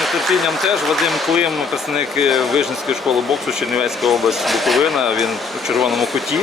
нетерпінням теж Вадим Клим, представник е, Вижницької школи боксу Чернівецька область Буковина. Він у червоному куті.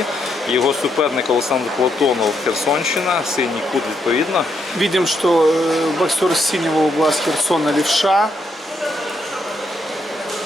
Його суперник Олександр Платонов Херсонщина, синій кут відповідно. Видим, что э, боксер с синего угла Херсона левша.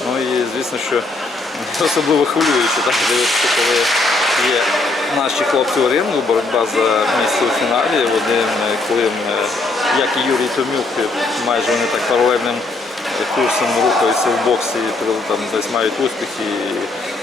Ну і звісно, що особливо хвилююче так дивитися, коли є наші хлопці у рингу, боротьба за місце у фіналі. Вадим е, Клим, е, як і Юрій Томюк, е, майже вони так паралельним курсом рухаються в боксі, там десь мають успіхи.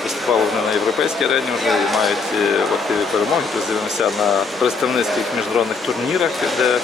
Виступали вони на європейській арені вже і мають е, в активі перемоги. Тобто дивимося на представницьких міжнародних турнірах, де е,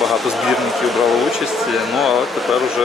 багато збірників брало участь. Ну а тепер уже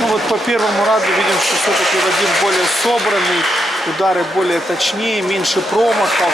Ну вот по первому раунду видим, что все-таки Вадим более собранный, удары более точнее, меньше промахов.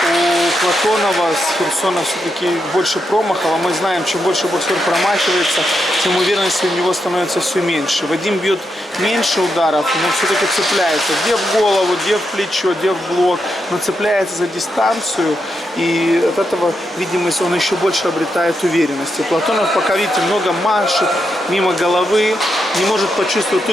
У Платонова с Херсона все-таки больше промахов, а мы знаем, чем больше боксер промахивается, тем уверенности у него становится все меньше. Вадим бьет меньше ударов, но все-таки цепляется. Где в голову, где в плечо, где в блок, но цепляется за дистанцию. И от этого, видимость, он еще больше обретает уверенности. Платонов пока, видите, много машет мимо головы, не может почувствовать ту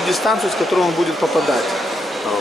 дистанцию, с которой он будет попадать.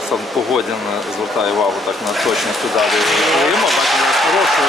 Сам Погодін звертає увагу так на точність ударів Клима. Бачимо, хорошу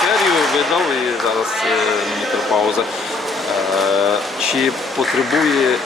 серію видав і зараз е, мітр пауза. Е, Чи потребує е,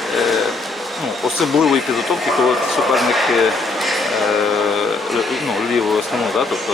ну, особливої підготовки, коли суперник ну, ліву основну, да? тобто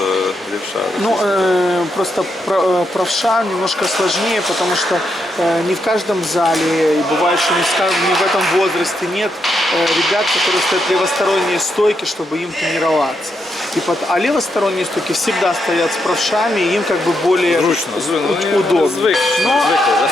лівша? Ну, э, просто про- правша немножко сложнее, потому что э, не в каждом зале, и бывает, что не, не в этом возрасте нет э, ребят, которые стоят левосторонние стойки, чтобы им тренироваться. И под, а левосторонние стойки всегда стоят с правшами, и им как бы более Зручно, у- зручно. Вони удобно. Звик, Но звикли, да?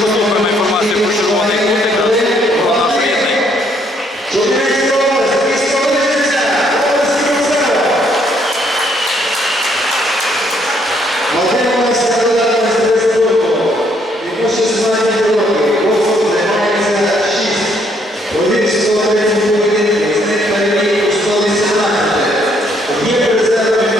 Ну, зараз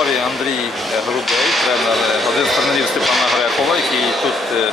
на мажорі Андрій Грудей, тренер, один з тренерів Степана Грекова, який тут е,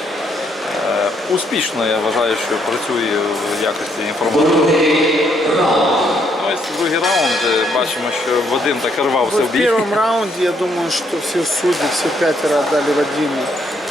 е, успішно, я вважаю, що працює в якості інформатора. Ну, ось другий раунд. е, Бачимо, що Вадим так рвався вот в в бій. первом раунде, я думаю, что все судьи, все пятеро отдали Вадиму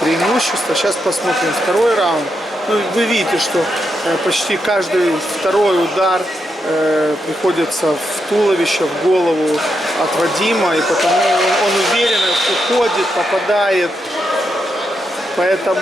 преимущество. Сейчас посмотрим второй раунд. Ну, вы видите, что э, почти каждый второй удар э, приходится в туловище, в голову от Вадима, и потому он, он уверенно уходит, попадает. Поэтому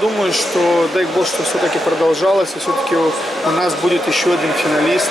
думаю, что дай бог, что все-таки продолжалось, и все-таки у, у нас будет еще один финалист.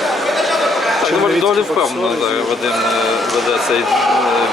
Так, доволі, Черновицький доволі боксер. впевнено так, Вадим е, веде цей е,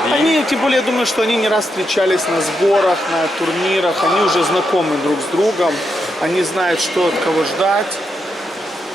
бій. Они, тем более, я думаю, что они не раз встречались на сборах, на турнирах, они уже знакомы друг с другом, они знают, что от кого ждать.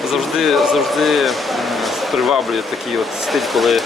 Завжди, завжди приваблює такий от стиль, коли, е,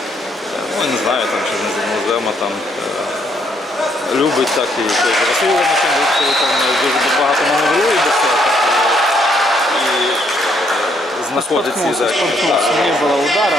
ну я не знаю, там чи не там е, любить так і же Василь коли там дуже багато маневрує боксер і знаходиться. Споткнулся, так, не було удара.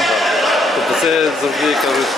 Тобто це завжди кажуть,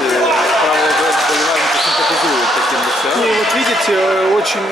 право болівальники симпатизують таким Ну боксерам. и вот видите, э, очень,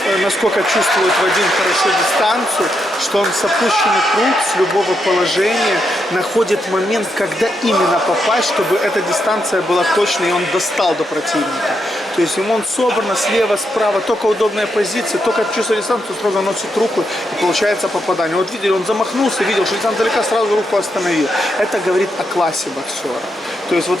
э, насколько чувствует Вадим хорошо дистанцию, что он с опущенных рук, с любого положения находит момент, когда именно попасть, чтобы эта дистанция была точной, и он достал до противника. То есть ему он собрано слева, справа, только удобная позиция, только чувствует дистанцию, сразу носит руку и получается попадание. Вот видели, он замахнулся, видел, что Александр далека сразу руку остановил. Это говорит о классе боксера. То есть вот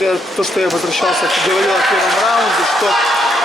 я, то, что я возвращался, говорил о первом раунде, что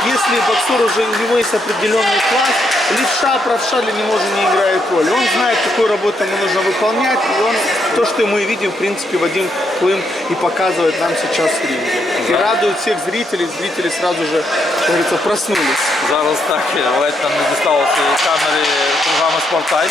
если боксер уже у него есть определенный класс, левша, правша для него уже не играет роли. Он знает, какую работу ему нужно выполнять, и он то, что мы видим, в принципе, Вадим Клым и показывает нам сейчас в ринге. И радует всех зрителей. Зрители сразу же, как говорится, проснулись. Зараз так ледь там не дісталося камери програми Спорттайм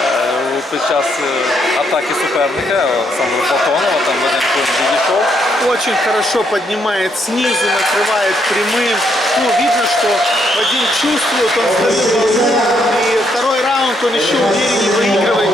Е, під час е, атаки суперника, саме Платонова, там Вадим Клим відійшов. Очень хорошо поднимает снизу, накрывает прямым. Ну, видно, что Вадим чувствует, он сдает волну. И второй раунд он еще увереннее выигрывает,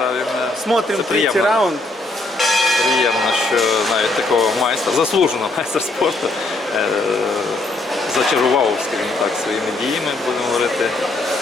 Він, е, Смотрим це приємно. раунд. Приємно, що навіть такого майстра, заслуженого майстра спорту е, зачарував, скажімо так, своїми діями, будемо говорити.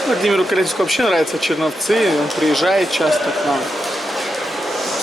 Владимиру Колеснику вообще нравятся Черновцы, он приезжает часто к нам.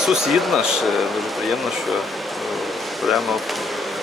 Сусід наш, е, дуже приємно, що е, прямо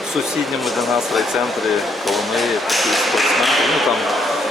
в сусідньому для нас райцентрі Коломиї такі спортсмени. Ну там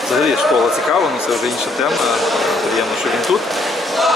взагалі школа цікава, але це вже інша тема. Приємно, що він тут.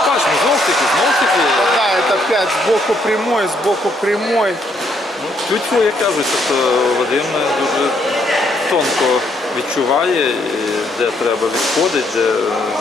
Бачимо, знов таки, знов таки. Да, это опять сбоку прямой, сбоку прямой. Ну, Тютьфу, як кажуть, тобто Вадим дуже тонко відчуває, де треба відходить, де е,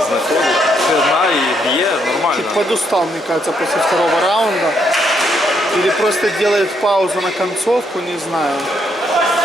знаходить. Ширина і б'є нормально. Чуть подустал, мне кажется, после второго раунда. Или просто делает паузу на концовку, не знаю.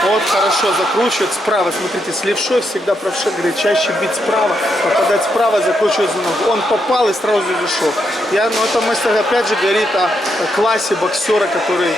Вот хорошо закручивает справа. Смотрите, с левшой всегда правша говорит, чаще бить справа, попадать справа, закручивать за ногу. Он попал и сразу зашел. Я, ну, это мастер опять же говорит о, о классе боксера, который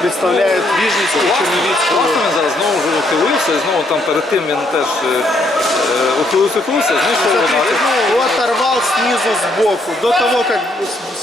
представляет Вижницкую, Черновицкую. Класно він зараз знову вже ухилився, і знову там перед тим він теж е, е, ухилився, ухилився, знайшов удар. Смотрите, і знову оторвал снизу сбоку. До того, как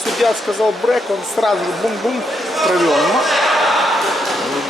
судья сказал брек, он сразу бум-бум провел.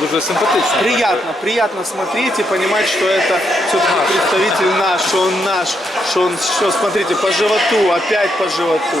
Ну, ну, дуже симпатично. приятно, приятно смотреть и понимать, что это все-таки представитель наш, что он наш, что он, что, смотрите, по животу, опять по животу.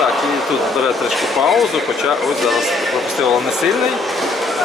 Так, і тут бере трішки паузу, хоча ось зараз пропустив, але не сильний.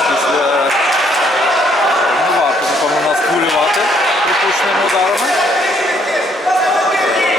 Після не варто, напевно, нас хвилювати припущеними ударами.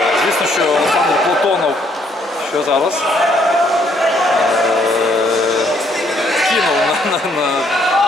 Е, Звісно, що Олександр Платонов, що зараз на, на, на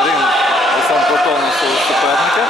ринг Олександр Платонов свого суперника.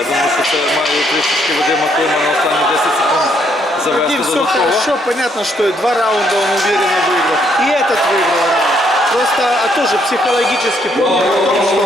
Я думаю, що це має трішечки Вадима Клима на останні 10 секунд И завершити все додатково. хорошо, понятно, что и два раунда он уверенно выиграл. И этот выиграл раунд. Просто а тоже психологически помню о том, что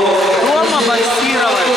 дома боксировать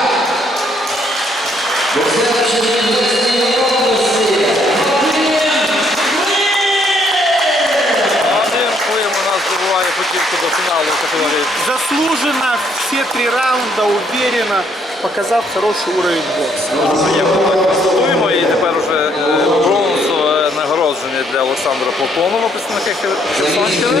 До категорії. Заслуженно все три раунда уверенно, показав хороший уровень бокса. Приємно так констатуємо. І тепер уже е, бронзове нагородження для Олександра Платонова, представника Херсонщини.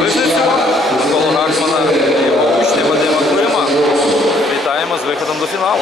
Вижницю, Микола Гакмана і його учня Вадима Клима. Вітаємо з виходом до фіналу.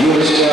Юрочка,